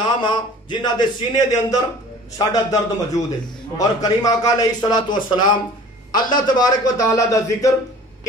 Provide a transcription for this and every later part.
نام ہاں جنہ دے سینے دے اندر ساڑھا درد موجود ہے۔ اور کریم آقا علیہ السلام اللہ تبارک و تعالیٰ دا ذکر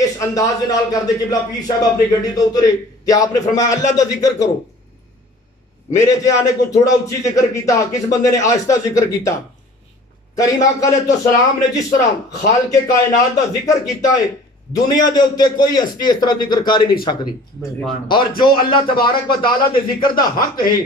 اس انداز نال کر دے قبلہ پیر صاحب اپنی گھڑی تو اترے کہ آپ نے فرمایا اللہ دا ذکر کرو۔ میرے تھے آنے کو تھوڑا اچھی ذکر کیتا کس بندے نے آہستہ ذکر کیتا۔ کریم آقا علیہ السلام نے جس طرح خالق کائنات دا ذکر کیتا ہے دنیا دے اتے کوئی ہستی اس طرح ذکر کاری نہیں سکتی۔ اور جو اللہ تبارک و تعالیٰ دے ذکر دا حق ہے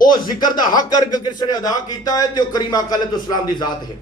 ਉਹ ਜ਼ਿਕਰ ਦਾ ਹੱਕ ਕਰਕੇ ਕਿਸੇ ਨੇ ਅਦਾ ਕੀਤਾ ਹੈ ਤੇ ਉਹ ਕਰੀਮ ਆਕਾ ਅਲੈਹਿ ਸਲਾਮ ਦੀ ਜ਼ਾਤ ਹੈ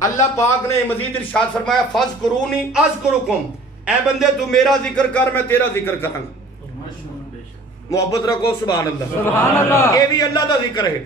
اللہ پاک نے مزید ارشاد فرمایا فض کرونی از اے بندے تو میرا ذکر کر میں تیرا ذکر کروں محبت رکھو سبحان اللہ سبحان اللہ یہ بھی اللہ دا ذکر ہے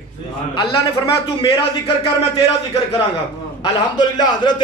اللہ نے فرمایا تو میرا ذکر کر میں تیرا ذکر کراں گا الحمدللہ حضرت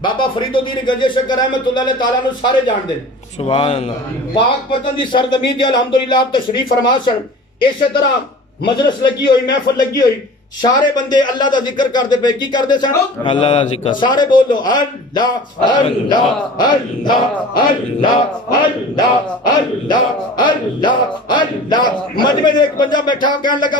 بابا فرید الدین گنجے شکر احمد اللہ علیہ تعالیٰ نے سارے جان دے سبحان اللہ پاک پتن دی سرزمین دی الحمدللہ آپ تشریف فرما سن اسی طرح مجلس لگی ہوئی محفل لگی ہوئی۔ سارے بندے اللہ دا ذکر کر دے پہ کی کر دے سن؟ اللہ کا ذکر۔ سارے بولو اللہ اللہ اللہ اللہ اللہ اللہ اللہ اللہ۔ مجمع ایک بندہ بیٹھا کہنے لگا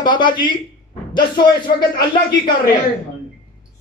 بابا جی دسو اس وقت اللہ کی کر رہے ہیں۔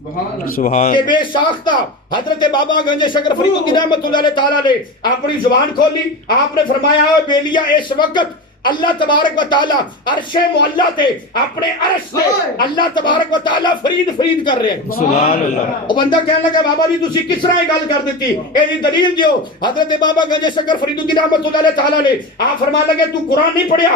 سبحان۔ کہ بے ساختہ حضرت بابا گنج شکر فرید رحمت اللہ تعالیٰ نے اپنی زبان کھولی۔ آپ نے فرمایا بیلیا اس وقت اللہ تبارک و تعالیٰ عرش معلہ تے اپنے عرش سے اللہ تبارک و تعالیٰ فرید فرید کر رہے ہیں۔ سبحان اللہ۔ وہ بندہ کہنے لگا بابا جی تسی کس طرح یہ گل کر دیتی؟ اے دی دلیل دیو۔ حضرت بابا گنج شکر فرید الدین رحمت اللہ علیہ تعالیٰ نے آپ فرما لگے تو قرآن نہیں پڑھیا؟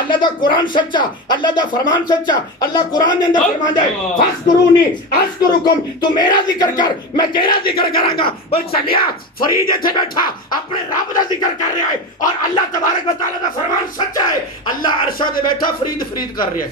اللہ دا قرآن سچا اللہ دا فرمان سچا اللہ قرآن دے اندر فرمان دے فاسکرونی اسکرکم تو میرا ذکر کر میں تیرا ذکر کراں گا وہ چلیا فرید ایتھے بیٹھا اپنے رب دا ذکر کر رہا ہے اور اللہ تبارک و تعالیٰ دا فرمان سچا ہے. اللہ عرشہ دے بیٹھا فرید فرید کر رہا ہے.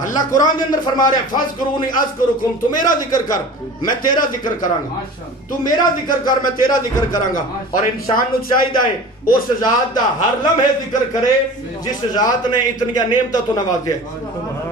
اللہ. قرآن دے اندر فرما رہا ہے فاسکرونی اسکرکم تو میرا ذکر کر میں تیرا ذکر کراں گا۔ تو میرا ذکر کر میں تیرا ذکر کراں گا۔ اور انسان نو چاہیے ہے اس ذات دا ہر لمحے ذکر کرے جس ذات نے اتنی نعمتوں تو نوازے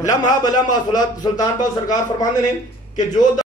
لمحہ بلمحہ سلطان باؤ سرکار فرماندے نے کہ جو